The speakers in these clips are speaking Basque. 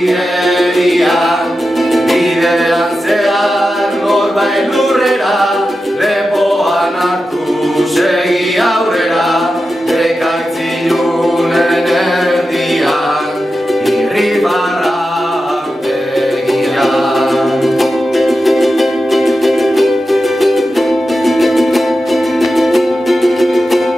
yeah.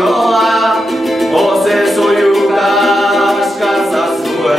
Osez oiukaz, kazazue,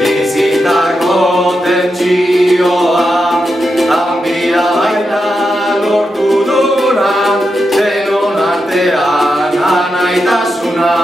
bizitarroten txioa Tambia baita lortu duna, zenon artean, anaitasuna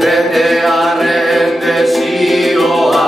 Retea, rete